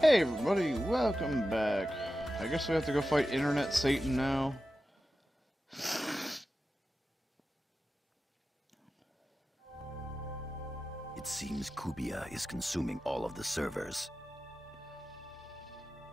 Hey everybody, welcome back. I guess we have to go fight Internet Satan now. It seems Kubia is consuming all of the servers.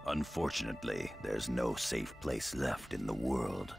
Unfortunately, there's no safe place left in the world.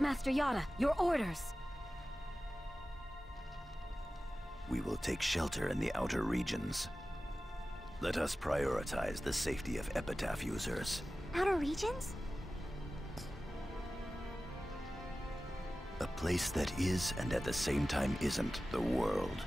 Master Yata, your orders! We will take shelter in the outer regions. Let us prioritize the safety of Epitaph users. Outer regions? A place that is and at the same time isn't the world.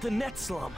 The net slum!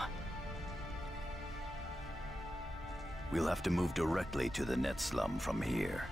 We'll have to move directly to the net slum from here.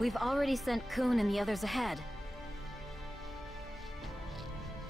We've already sent Kuhn and the others ahead.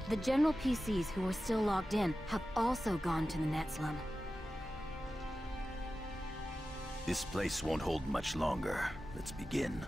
The general PCs who were still logged in have also gone to the net slum. This place won't hold much longer. Let's begin.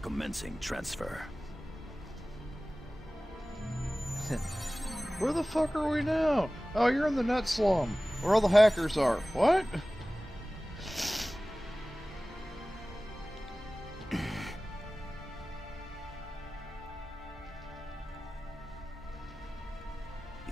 Commencing transfer. Where the fuck are we now? Oh, you're in the net slum. Where all the hackers are. What?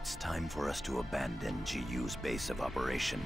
It's time for us to abandon GU's base of operation.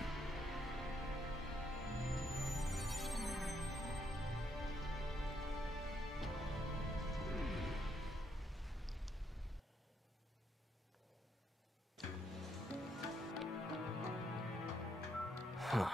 Huh.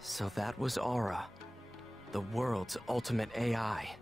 So that was Aura. The world's ultimate AI.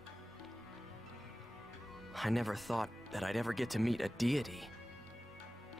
I never thought that I'd ever get to meet a deity.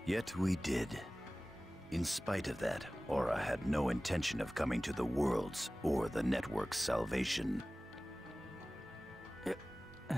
Yet we did. In spite of that, Aura had no intention of coming to the world's or the network's salvation.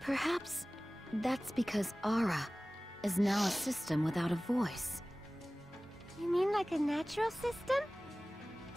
Perhaps that's because Aura is now a system without a voice. You mean like a natural system?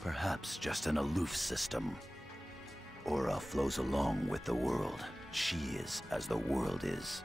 Perhaps just an aloof system. Aura flows along with the world. She is as the world is.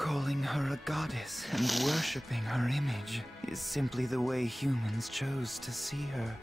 Calling her a goddess and worshipping her image is simply the way humans chose to see her.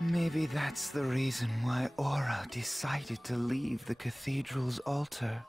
Maybe that's the reason why Aura decided to leave the cathedral's altar.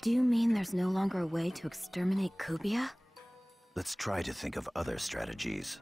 Do you mean there's no longer a way to exterminate Kubia? Let's try to think of other strategies.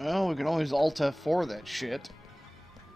Well, we can always Alt F4 that shit.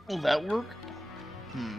Will that work? Hmm.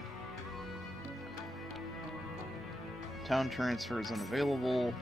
Town transfer is unavailable.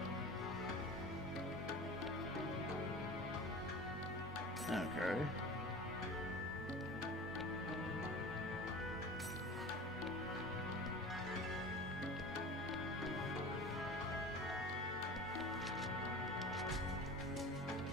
Okay.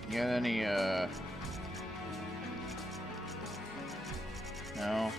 You got any, uh... No?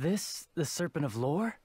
This the Serpent of Lore?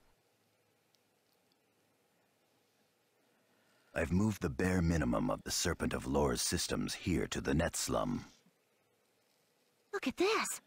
I've moved the bare minimum of the Serpent of Lore's systems here to the net slum. Look at this.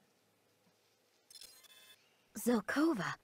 Zelkova,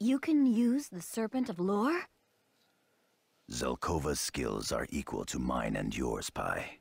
you can use the Serpent of Lore? Zelkova's skills are equal to mine and yours, Pi.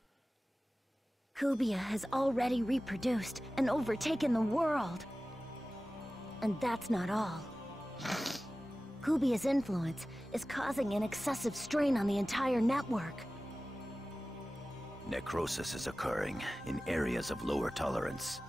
Kubia has already reproduced and overtaken the world. And that's not all. Kubia's influence is causing an excessive strain on the entire network. Necrosis is occurring in areas of lower tolerance.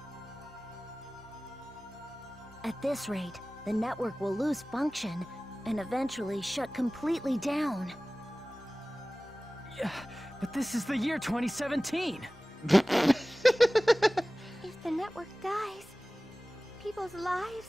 At this rate, the network will lose function and eventually shut completely down. Yeah, but this is the year 2017! if the network dies, people's lives,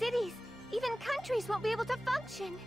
cities, even countries won't be able to function.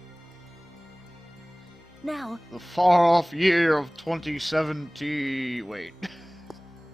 Now, The far off year of 2070. Wait.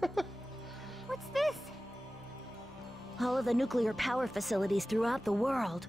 What's this? all of the nuclear power facilities throughout the world.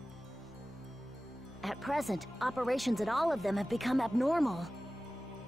At present, operations at all of them have become abnormal.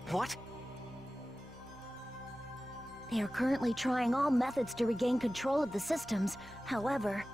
What? They are currently trying all methods to regain control of the systems. However,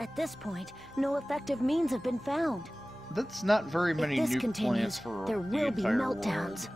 at this point, no effective means have been found. That's not very many if this nuke continues, plants for there the will be entire meltdowns.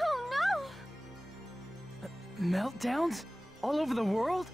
Oh no! Uh, meltdowns? All over the world?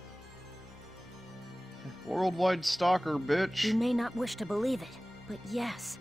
World. Worldwide stalker, bitch. You may not wish to believe it, but yes.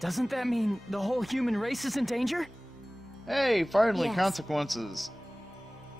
Doesn't that mean the whole human race is in danger? Hey, finally, Yes. consequences.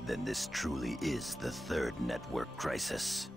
Then this truly is the third network crisis.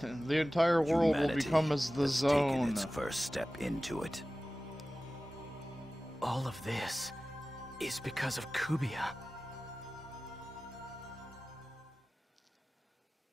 The entire world will become as the has taken zone. its first step into it. All of this is because of Kubia.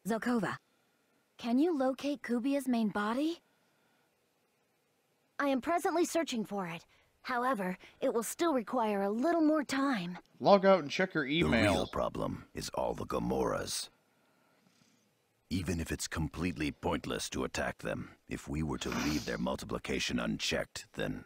Zelkova, can you locate Kubia's main body? I am presently searching for it. However, it will still require a little more time. Log out and check your email. The real problem is all the Gamoras. Even if it's completely pointless to attack them, if we were to leave their multiplication unchecked, then...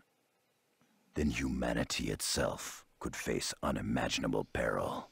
then humanity itself could face unimaginable peril.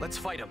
Let's fight them.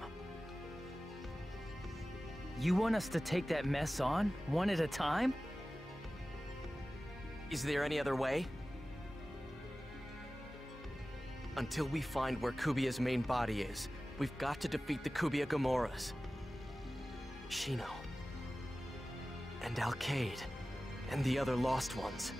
You want us to take that mess on, one at a time? Is there any other way? Until we find where Kubia's main body is, we've got to defeat the Kubia Gamoras. Shino. And Alkaid. And the other lost ones.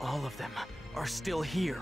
All of them are still here.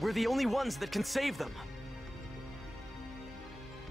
We're the only ones that can save them.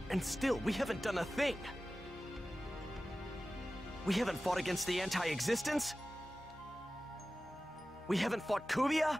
And still, we haven't done a thing. We haven't fought against the anti-existence? We haven't fought Kubia?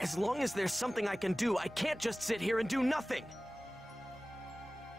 As long as there's something I can do, I can't just sit here and do nothing!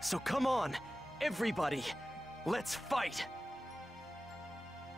So come on, everybody, let's fight!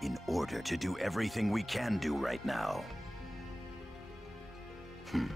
In order to do everything we can do right now. Hmm.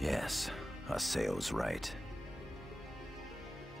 Yes, Haseo's right.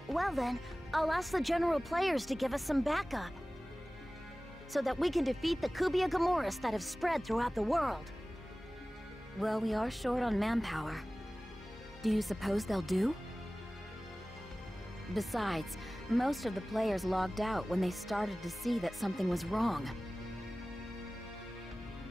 Well then, I'll ask the general players to give us some backup. So that we can defeat the Kubia Gamoras that have spread throughout the world. Well, we are short on manpower. Do you suppose they'll do? Besides, most of the players logged out when they started to see that something was wrong.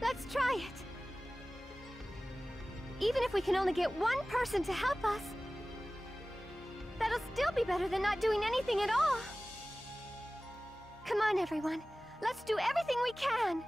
Let's try it! Even if we can only get one person to help us, that'll still be better than not doing anything at all! Come on, everyone. Let's do everything we can!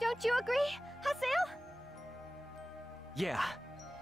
Don't you agree, Haseo? Yeah,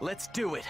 let's do it!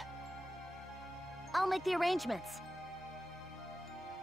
I'll make the arrangements.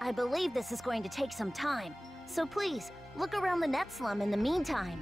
I believe this is going to take some time, so please, look around the net slum in the meantime.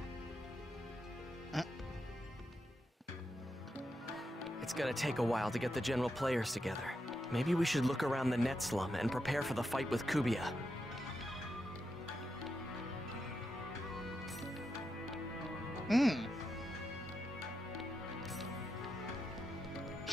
It's gonna take a while to get the general players together. Maybe we should look around the net slum and prepare for the fight with Kubia.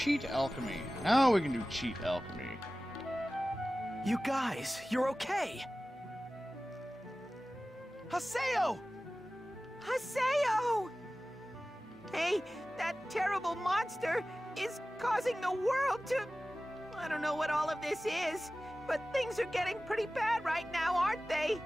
Cheat alchemy. Now we can do cheat alchemy. You guys, you're okay! Haseo! Haseo! Hey, that terrible monster is causing the world to... I don't know what all of this is, but things are getting pretty bad right now, aren't they?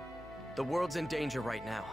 The world's in danger right now.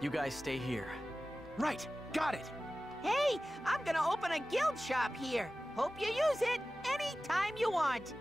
You guys stay here. Right, got it. Hey, I'm gonna open a guild shop here. Hope you use it anytime you want.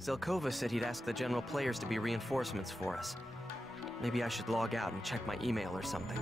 Zelkova said he'd ask the general players to be reinforcements for us. Maybe I should log out and check my email or something.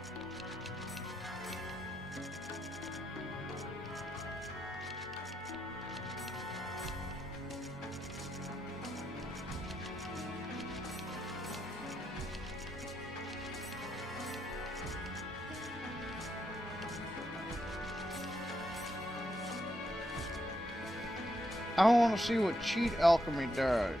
I want to see what cheat alchemy does.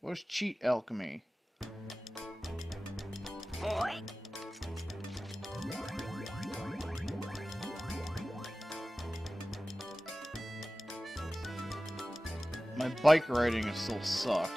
What's cheat alchemy? My bike riding is still suck.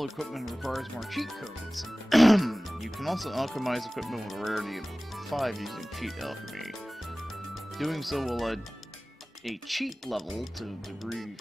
Level equipment requires more cheat codes. you can also alchemize equipment with a rarity of 5 using cheat alchemy. Doing so will add a cheat level to the degree.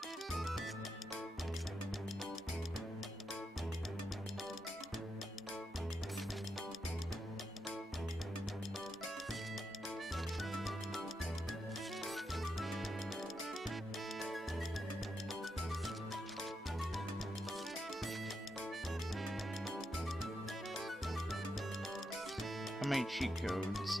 Many cheat codes?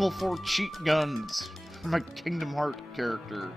Level 4 cheat guns for my Kingdom Heart character.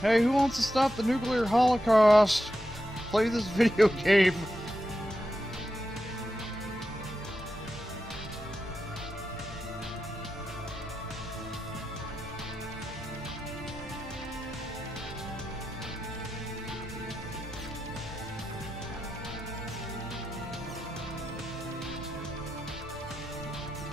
Hey, who wants to stop the nuclear holocaust? Play this video game.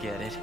Get it.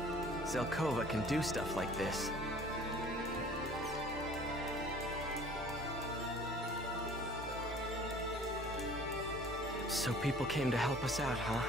Zelkova can do stuff like this. So people came to help us out, huh?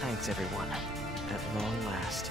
Thanks, everyone. At long last,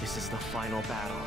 this is the final battle.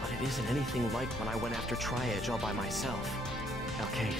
But it isn't anything like when I went after Tri-Edge all by myself. Alkaid,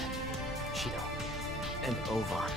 Shino, and Ovan.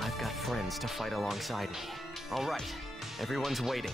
I've got friends to fight alongside me. All right, Everyone's waiting.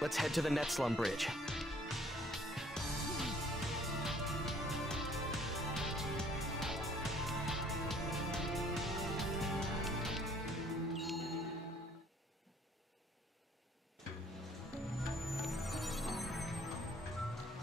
Let's head to the Netslum Bridge.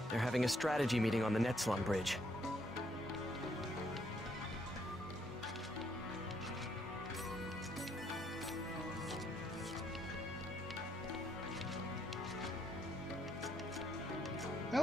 They're having a strategy meeting on the Netslum Bridge.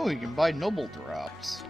You can buy noble drops.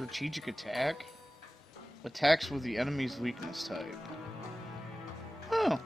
Strategic attack? Attacks with the enemy's weakness type. Oh.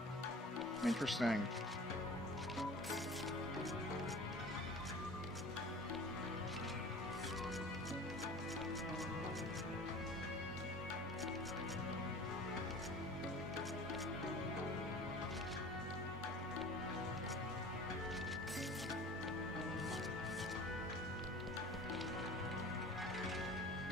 Interesting.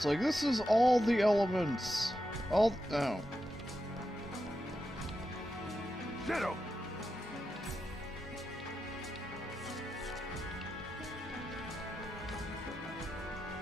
It's like, this is all the elements. All, oh. Ditto!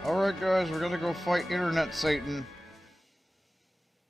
Alright guys, we're gonna go fight Internet Satan.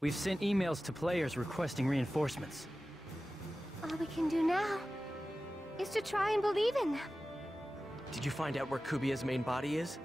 We've sent emails to players requesting reinforcements. All we can do now is to try and believe in them. Did you find out where Kubia's main body is?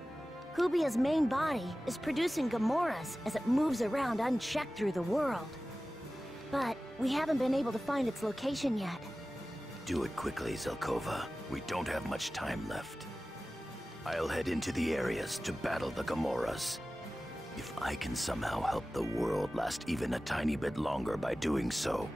Kubia's main body is producing Gamoras as it moves around unchecked through the world. But we haven't been able to find its location yet. Do it quickly, Zelkova. We don't have much time left. I'll head into the areas to battle the Gamoras. If I can somehow help the world last even a tiny bit longer by doing so,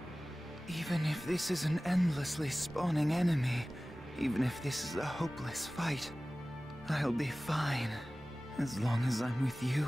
Even if this is an endlessly spawning enemy, even if this is a hopeless fight, I'll be fine. As long as I'm with you,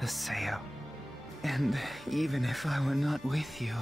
Haseo. And even if I were not with you,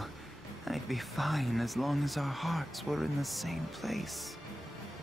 I'd be fine as long as our hearts were in the same place.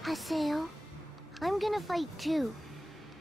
Haseo, I'm gonna fight too.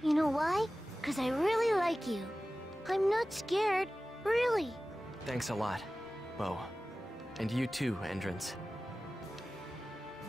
You know why? Because I really like you. I'm not scared, really. Thanks a lot, Bo. And you too, Endrance.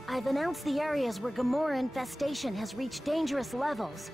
I've announced the areas where Gamora infestation has reached dangerous levels.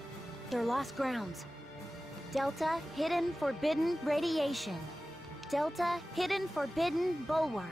They're lost grounds. Delta, hidden, forbidden, radiation. Delta, hidden, forbidden, bulwark.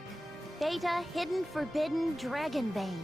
Beta, hidden, forbidden, dragon dragonbane.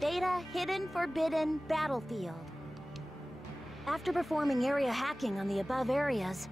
Beta, hidden, forbidden, battlefield. After performing area hacking on the above areas,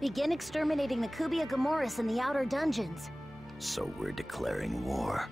begin exterminating the Kubia Gamoras in the outer dungeons. so we're declaring war.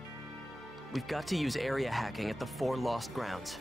We've got to use area hacking at the four lost grounds.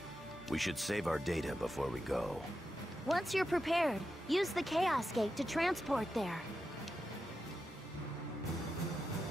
We should save our data before we go. Once you're prepared, use the Chaos Gate to transport there.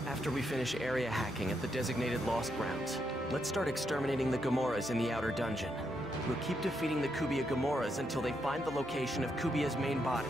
After we finish area hacking at the designated lost grounds, let's start exterminating the Gamoras in the outer dungeon. We'll keep defeating the Kubia Gamoras until they find the location of Kubia's main body.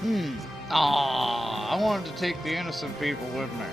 Hmm. Ah, I wanted to take the innocent people with me.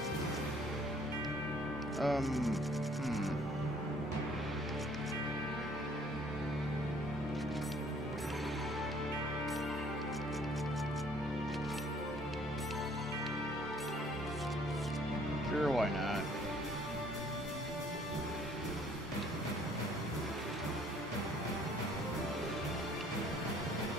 Um.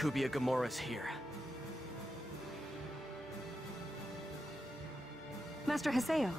Kubia Gamoras here. Master Haseo,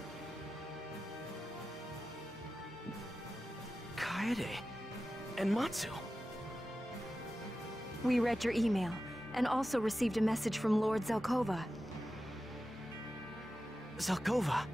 Kaede and Matsu. we read your email, and also received a message from Lord Zelkova. Zelkova.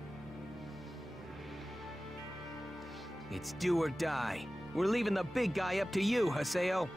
It's do or die. We're leaving the big guy up to you, Haseo.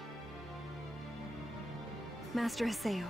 Master Haseo,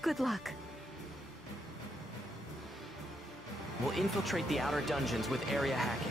good luck. We'll infiltrate the outer dungeons with area hacking.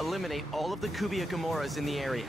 Eliminate all of the Kubia Gamoras in the area.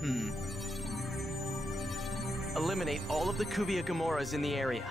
Hmm. Eliminate all of the Kubia Gamoras in the area.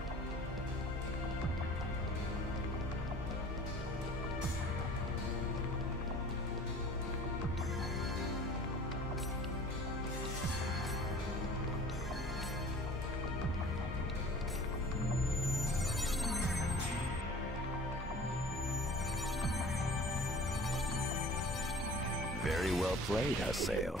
Well played, Haseo.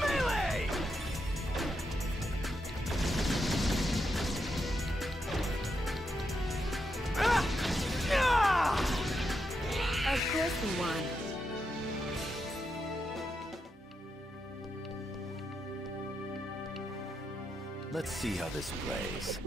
Melee! Of course we won. Let's see how this plays.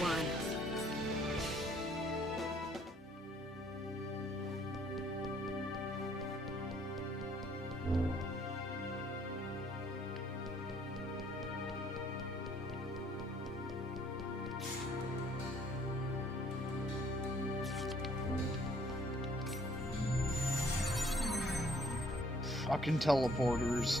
Fucking teleporters.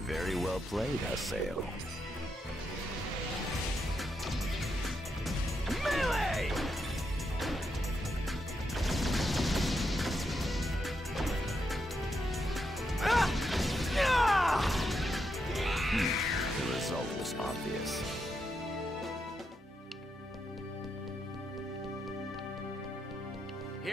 Very well played, Haseo.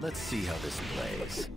Let's see how this plays.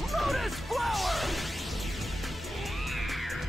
Lotus flower!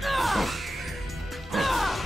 Ah! Ah!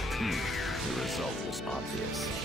The result was obvious.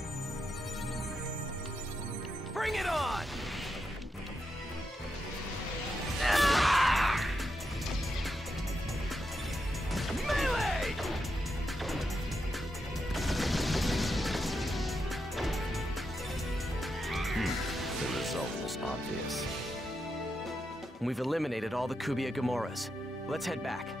Eliminated all the Kubia Gamoras. Let's head back.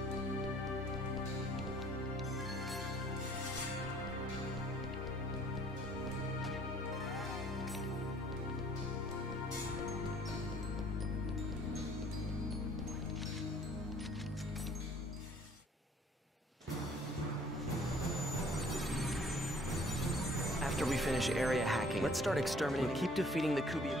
Start exterminating. Keep defeating the Kubia.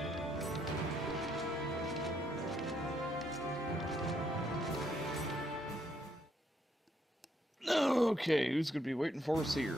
Okay, who's gonna be waiting for us here?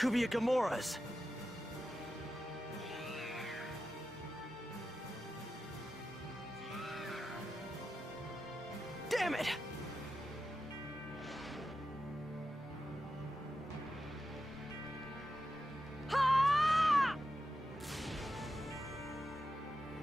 Kubia Gamoras! Damn it!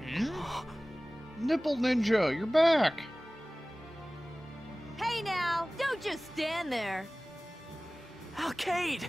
Hmm? Nipple Ninja, you're back! Hey now, don't just stand there. Alkaid!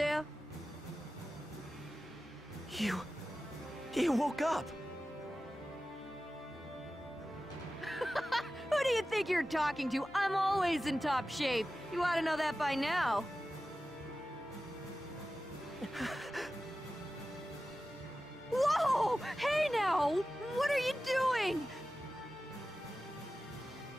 There, You... You woke up! Who do you think you're talking to? I'm always in top shape. You ought to know that by now.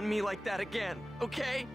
On me like that again, okay?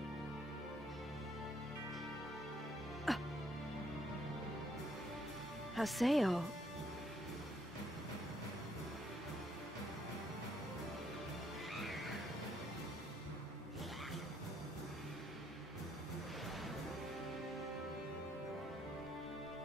Haseo.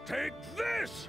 Take this!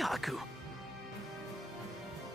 And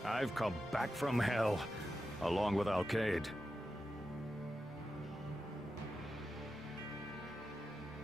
I've come back from hell, along with Alkaid.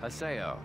Haseo,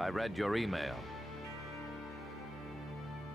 I read your email.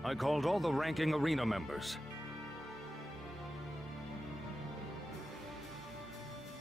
I called all the ranking arena members.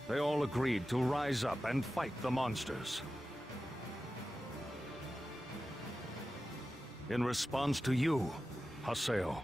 They all agreed to rise up and fight the monsters. In response to you, Haseo.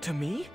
To me?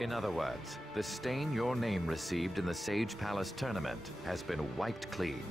In other words, the stain your name received in the Sage Palace tournament has been wiped clean.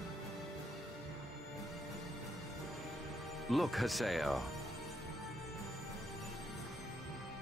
Look, Haseo.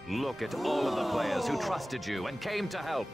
Look at all of the players who trusted you and came to help.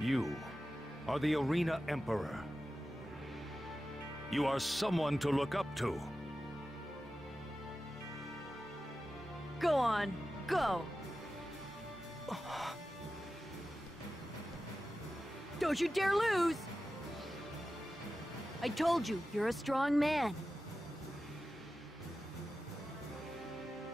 You are the Arena Emperor. You are someone to look up to. Go on, go. Don't you dare lose! I told you, you're a strong man.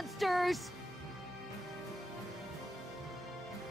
Monsters!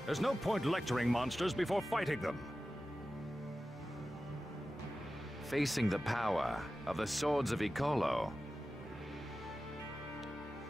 There's no point lecturing monsters before fighting them. Facing the power of the Swords of Ikolo.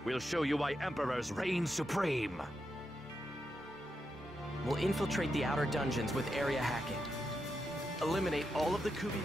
We'll show you why Emperors reign supreme. We'll infiltrate the outer dungeons with area hacking. Eliminate all of the Kubi...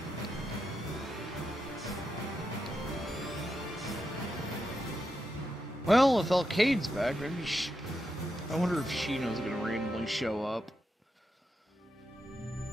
Well, if Alkaid's back, maybe sh I wonder if Shino's gonna randomly show up.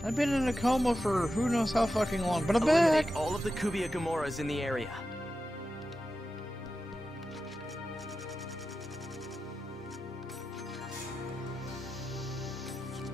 I've been in a coma for who knows how fucking long, but I'm Eliminate back! all of the Kubia Gamoras in the area.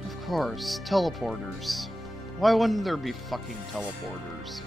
Of course, teleporters. Why wouldn't there be fucking teleporters?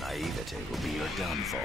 Naivete will be your downfall.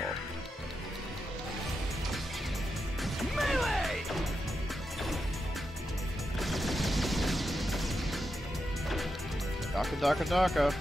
Melee! Daka daka daka.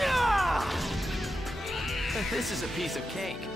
Ah! This is a piece of cake.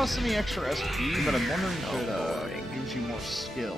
It doesn't cost any extra SP, but I'm wondering if it uh, gives you more skill.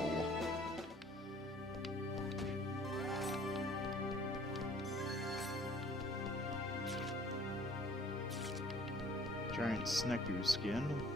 Giant Sneku skin.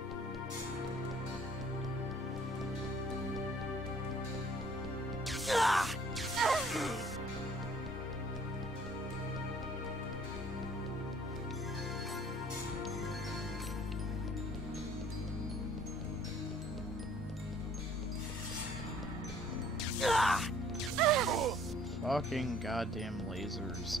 Fucking goddamn lasers.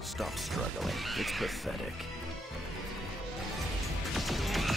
Stop struggling. It's pathetic.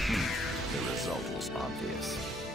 Hmm. The result was obvious.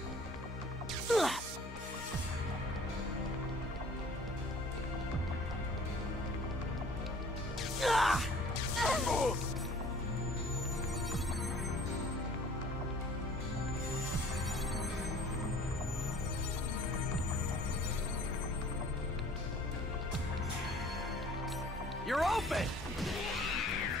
You're!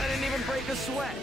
I didn't even break a sweat.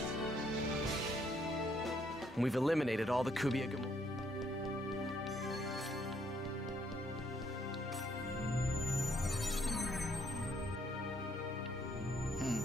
We've eliminated all the Kubia Gamora. Hmm.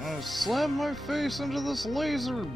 I slam my face into this laser.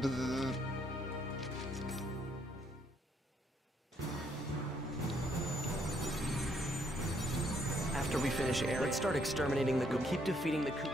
Air, let's start exterminating the Go. Keep defeating the Kubia.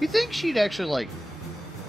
You think she'd actually like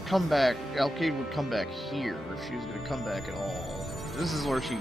come back? Alkaid would come back here if she was going to come back at all. This is where she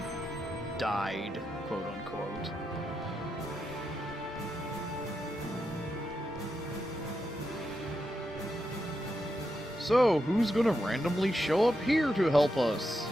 died, quote unquote. So, who's to randomly show up here to help us?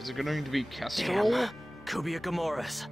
Is it going to be Kestrel? Damn. Kubia Gamoras.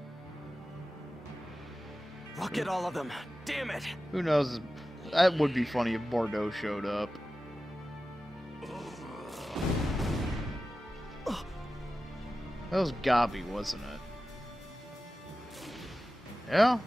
Look at all of them. Damn it. Who knows? That would be funny if Bordeaux showed up. That was Gabi, wasn't it? Yeah.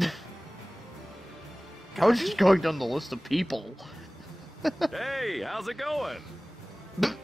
I was just going down the list of people. hey, how's it going?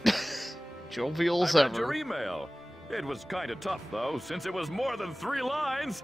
Jovial as I read ever. your email. It was kind of tough, though, since it was more than three lines.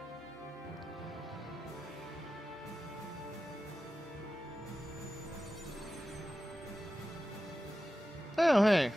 Oh, hey.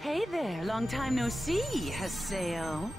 Hey there, long time no see, Haseo.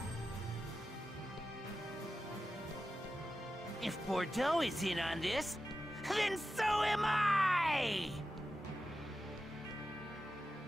If Bordeaux is in on this, then so am I!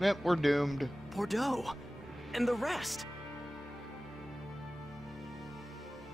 Yep, we're doomed. Bordeaux. And the rest.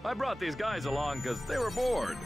I brought these guys along because they were bored.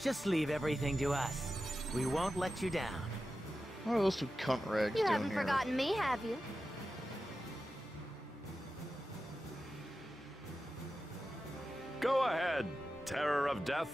Just leave everything to us. We won't let you down. What are those two cunt rags You doing haven't here? forgotten me, have you? Go ahead, Terror of Death.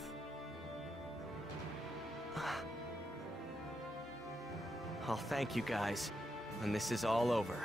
I'll thank you guys when this is all over.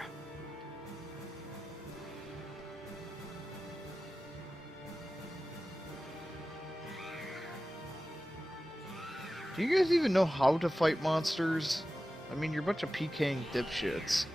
Do you guys even know how to fight monsters? I mean, you're a bunch of PKing dipshits.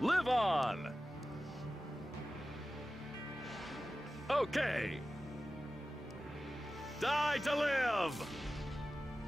Live on! Okay. Die to live!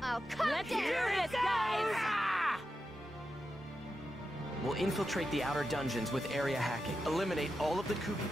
Oh, come Let's do down. this, guys! We'll infiltrate the outer dungeons with area hacking. Eliminate all of the Kubi.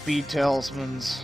Speed talismans?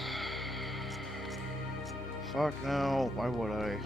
Fuck no. Why would I?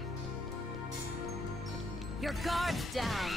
Your guard's down.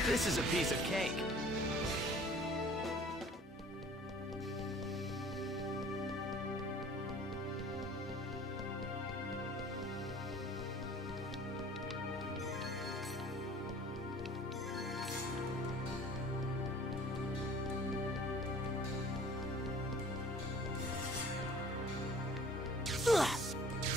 this is a piece of cake.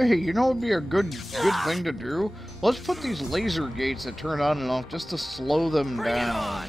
Hey, you know what would be a good good thing to do? Let's put these laser gates that turn on and off just to slow them down.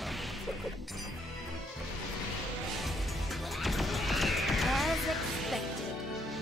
As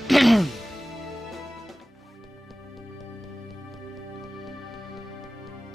expected.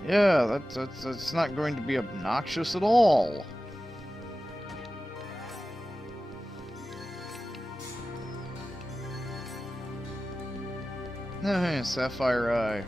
Yeah, that's, that's that's not going to be obnoxious at all. Hey, Sapphire Eye.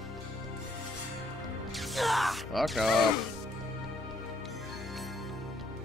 Fuck off.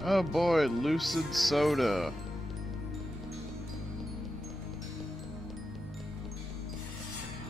Oh boy, Lucid Soda.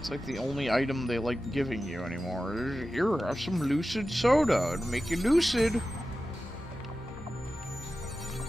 It's like the only item they like giving you anymore. Here, have some Lucid Soda. It'll make you lucid.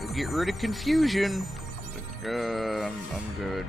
It'll get rid of confusion. Uh, I'm, I'm good.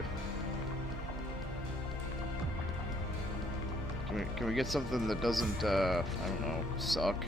Can we, can we get something that doesn't, uh, I don't know, suck?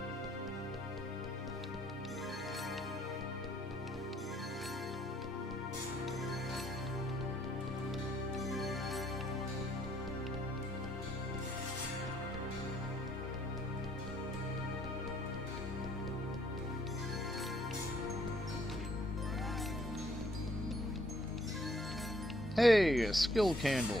Hey, a skill candle.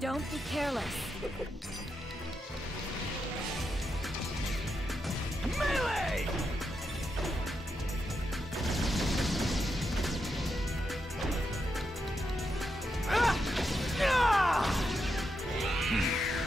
Don't be careless. Melee!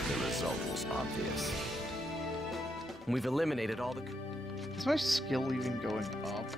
The result was obvious. We've eliminated all the... Is my skill even going up?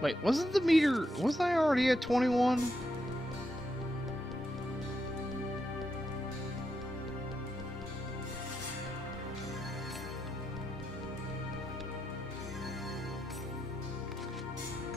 Wait, wasn't the meter... Wasn't I already at 21?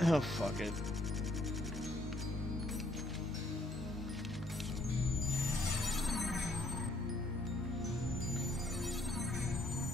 Oh, fuck it.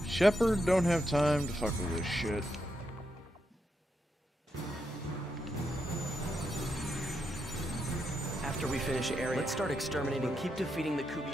Shepard don't have time to fuck with this shit. After finish area, let's start exterminating. Keep defeating the Kubi.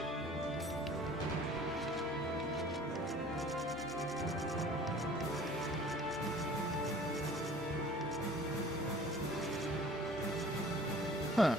Huh.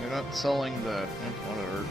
You're not selling the... eh, whatever.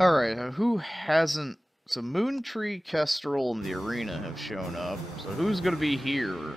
Alright, uh, who hasn't... So Moontree, Kestrel, and the Arena have shown up. So who's gonna be here?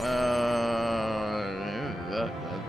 Uh, that, that,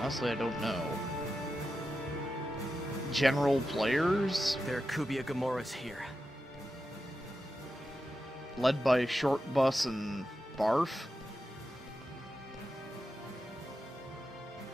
honestly, I don't know. General players, There are Kubia Gamoras here. led by Short Bus and Barf.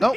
Nope,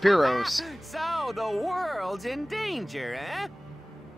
Pyros. So the world's in danger, eh?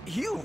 You!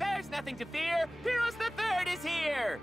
There's nothing to fear. Pyros the Third is here.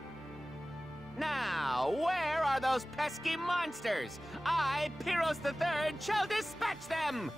Now, where are those pesky monsters? I, Pyros the Third, shall dispatch them.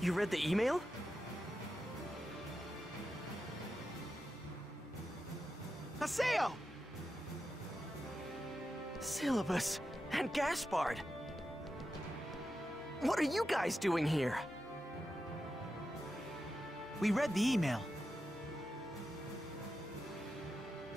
You read the email? Haseo! Silabus and Gaspard! What are you guys doing here? We read the email.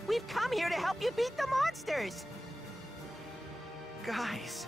We've come here to help you beat the monsters. Guys,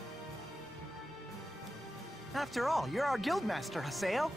After all, you're our guildmaster, Haseo.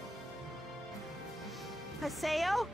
Haseo?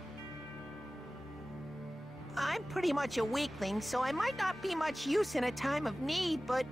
I'm pretty much a weakling, so I might not be much use in a time of need, but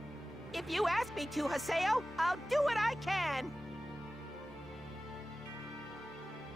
if you ask me to, Haseo, I'll do what I can.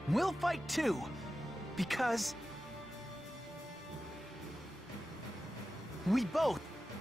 We'll fight too, because we both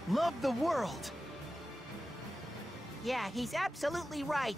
love the world. Yeah, he's absolutely right.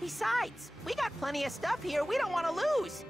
Besides, we got plenty of stuff here we don't want to lose.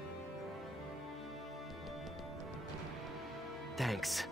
Thanks.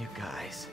You guys.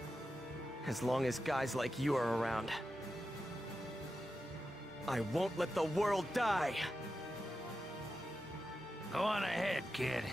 As long as guys like you are around. I won't let the world die! Go on ahead, kid.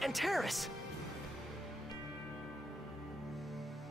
And Terrace!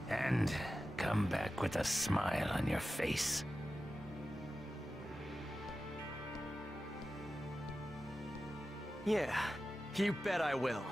And come back with a smile on your face. Yeah, you bet I will.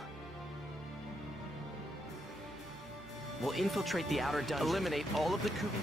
We'll infiltrate the outer dungeon. Eliminate all of the Kubi...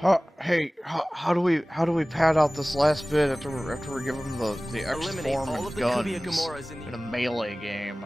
How, hey, how, how do we how do we pad out this last bit after we, after we give them the the X form and guns Kubia Gamoras in the- in a melee game?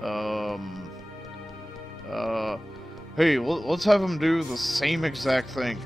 Um. Uh. Hey, let's have them do the same exact thing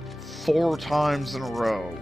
four times in a row.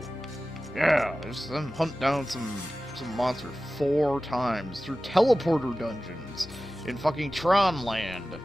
Yeah, just them hunt down some some monster four times through teleporter dungeons in fucking Tron Land.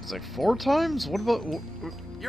It's like four times? What about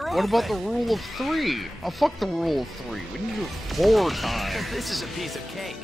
what, what about the rule of three? Oh, fuck the rule of three. We need to do it four times. This is a piece of cake.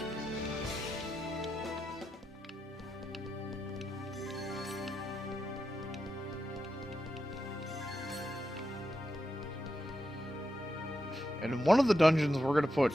And in one of the dungeons, we're gonna put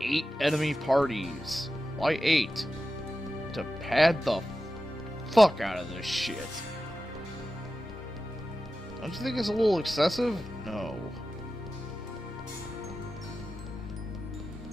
eight enemy parties. Why eight? To pad the fuck out of this shit. Don't you think it's a little excessive? No.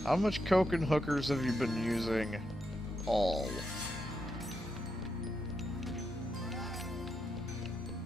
How much coke and hookers have you been using? All.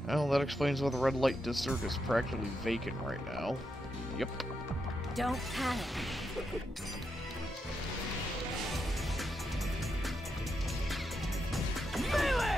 Well, that explains why the red light district is practically vacant right now. Yep. Don't panic. Melee!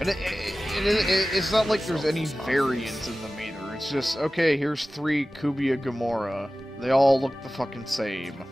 And it, it, it, it, it's not like there's any variance in the meter. It's just, okay, here's three Kubia Gamora. They all look the fucking same.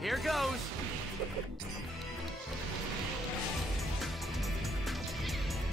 Here goes.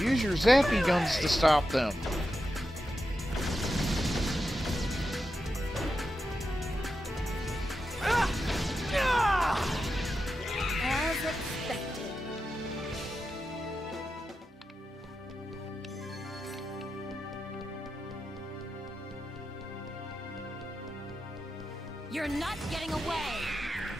Use your zappy guns to stop them.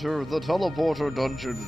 Enter the teleporter dungeon.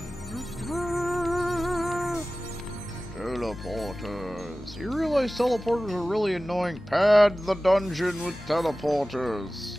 Teleporters. You realize teleporters are really annoying? Pad the dungeon with teleporters.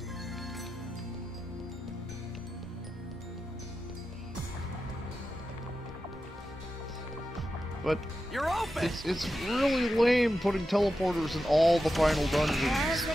But You're open. it's it's really lame putting teleporters in all the final dungeons.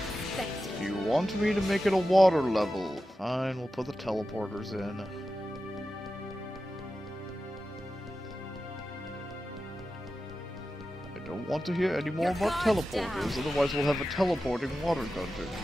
Do you want me to make it a water level? Fine, we'll put the teleporters in. Want to hear any more about teleporters, otherwise we'll have a teleporting water dungeon.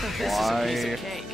This is a Why? piece of cake.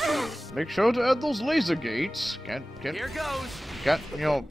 Hmm. Make sure to add those laser gates. Can't can't Here goes. can't you know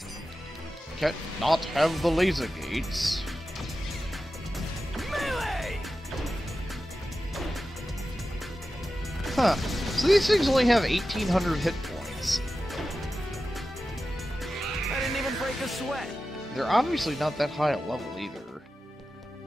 can't not have the laser gates. Huh. So these things only have 1800 hit points. I didn't even break a sweat. They're obviously not that high a level either.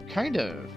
Kind of.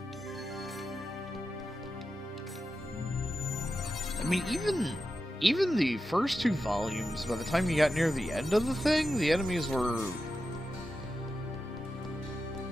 I mean, even even the first two volumes, by the time you got near the end of the thing, the enemies were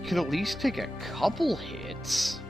could at least take a couple hits.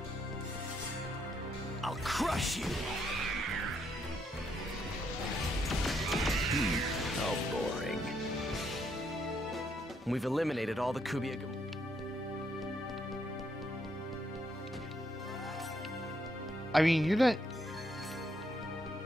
I'll crush you! We've eliminated all the Kubia. I mean, you're not.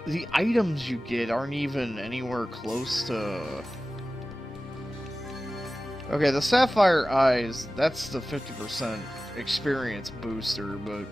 The items you get aren't even anywhere close to. Okay, the Sapphire Eyes, that's the 50% experience booster, but.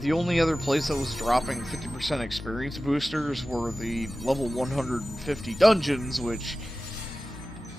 The only other place that was dropping 50% experience boosters were the level 150 dungeons, which.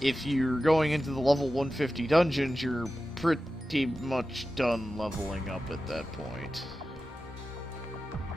If you're going into the level 150 dungeons, you're pretty much done leveling up at that point.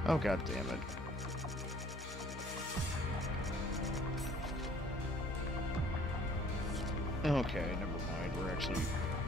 Oh god damn it. Okay, never mind. We're actually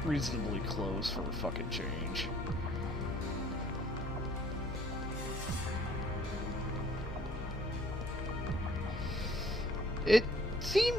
reasonably close for a fucking change.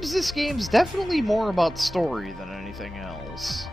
Seems this game's definitely more about story than anything else.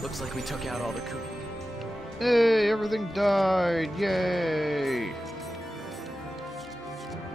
Looks like we took out all the Ku. Hey, everything died! Yay!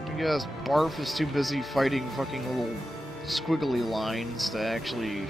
I guess Barf is too busy fighting fucking little squiggly lines to actually...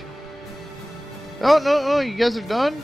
Oh, no, no, you guys are done?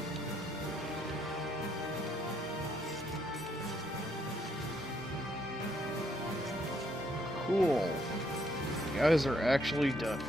Guys are actually done.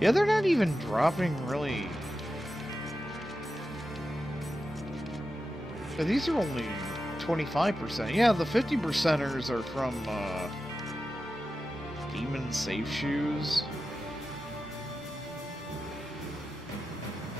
Yeah, they're not even dropping really these are only 25%. Yeah, the 50 percenters are from uh, Demon Safe Shoes.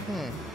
Hmm.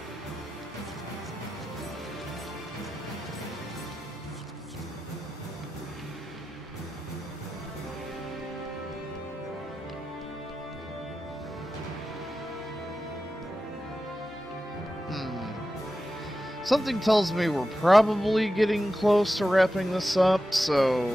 Something tells me we're probably getting close to wrapping this up, so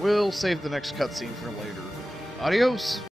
we'll save the next cutscene for later. Adios!